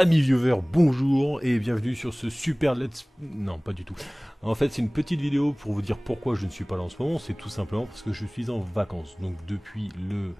Amis viewers, bonjour et bienvenue sur ce super let's... Non, pas du tout. En fait, c'est une petite vidéo pour vous dire pourquoi je ne suis pas là en ce moment. C'est tout simplement parce que je suis en vacances. Donc depuis le...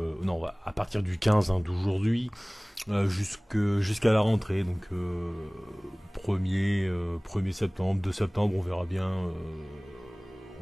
Euh, non, à partir du 15 hein, d'aujourd'hui euh, jusqu'à la rentrée. Donc 1er, euh, 1er septembre, 2 septembre, on verra bien.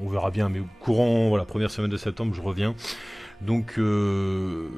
on verra bien, mais courant, voilà, première semaine de septembre, je reviens. Donc euh,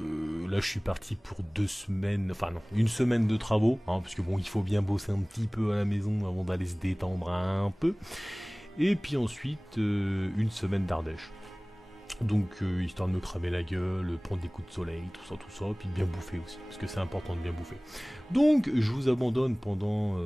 là, je suis parti pour deux semaines, enfin non, une semaine de travaux, hein, parce que bon, il faut bien bosser un petit peu à la maison avant d'aller se détendre un peu. Et puis ensuite, euh, une semaine d'Ardèche. Donc, euh, histoire de me cramer la gueule, prendre des coups de soleil, tout ça, tout ça, puis bien bouffer aussi, parce que c'est important de bien bouffer. Donc, je vous abandonne pendant,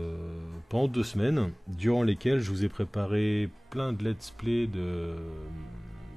pendant deux semaines, durant lesquelles je vous ai préparé plein de let's play de...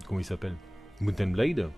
Comment il s'appelle? Mountain Blade.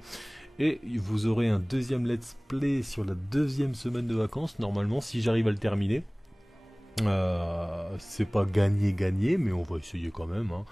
Et vous aurez un deuxième let's play sur la deuxième semaine de vacances, normalement, si j'arrive à le terminer. Euh, c'est pas gagné gagné, mais on va essayer quand même. Hein.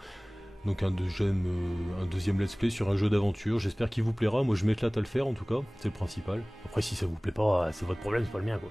Donc un deuxième, euh, un deuxième let's play sur un jeu d'aventure. J'espère qu'il vous plaira. Moi, je m'éclate à le faire en tout cas. C'est le principal. Après, si ça vous plaît pas, c'est votre problème, c'est pas le mien quoi.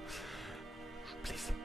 Je plaisante.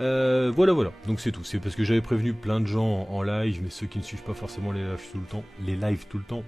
Euh, voilà, voilà. Donc c'est tout. C'est parce que j'avais prévenu plein de gens en live, mais ceux qui ne suivent pas forcément les tout les lives tout le temps,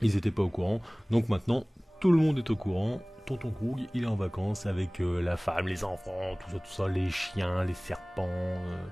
ils n'étaient pas au courant. Donc maintenant, tout le monde est au courant. Tonton Krug, il est en vacances avec euh, la femme, les enfants, tout ça, tout ça, les chiens, les serpents. Euh.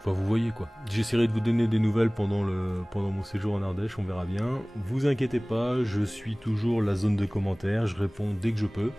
Enfin, vous voyez quoi. J'essaierai de vous donner des nouvelles pendant, le, pendant mon séjour en Ardèche, on verra bien. Vous inquiétez pas, je suis toujours la zone de commentaires, je réponds dès que je peux.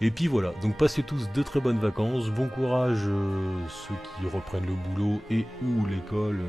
Et puis voilà, donc passez tous de très bonnes vacances, bon courage euh, ceux qui reprennent le boulot et ou l'école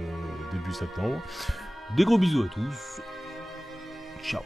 début septembre. Des gros bisous à tous, Tchau.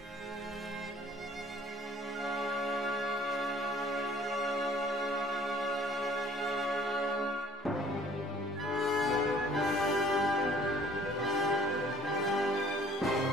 thank